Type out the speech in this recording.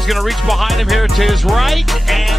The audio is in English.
He's going to reach behind him here to his right. And